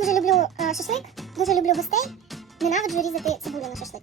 Дуже люблю е, шашлик, дуже люблю гостей. Ненавиджу різати цибулю на шашлик.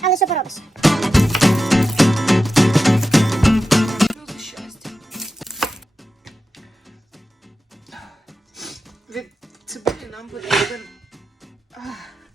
Але що поробиш? Щастя? Від цибулі нам потрібен. ах,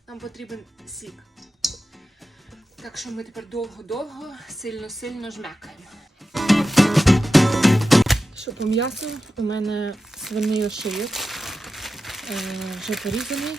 Нам потрібен сік. Так що ми тепер довго-довго, сильно-сильно жмякаємо. Що по м'ясу? У мене свиний ошийок. Е, вже порізаний.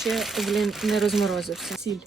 Ще, блін, не розморозився. Сіль.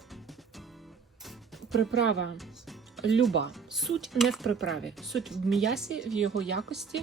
Приправа люба. Суть не в приправі. Суть в м'ясі, в його якості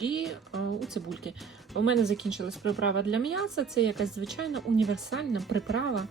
і е, у цибульки. У мене закінчилась приправа для м'яса. Це якась звичайна універсальна приправа.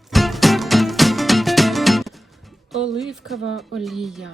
Оливкова олія.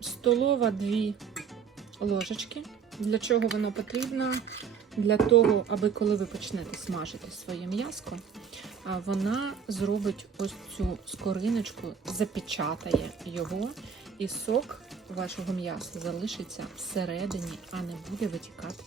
Столова дві ложечки. Для чого воно потрібно? Для того, аби коли ви почнете смажити своє м'яско, вона зробить ось цю скориночку, запечатає його, і сок вашого м'яса залишиться всередині, а не буде витікати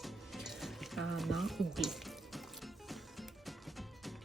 на углі.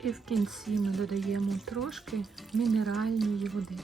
І в кінці ми додаємо трошки мінеральної води.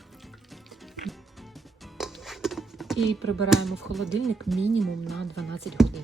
І прибираємо в холодильник мінімум на 12 годин.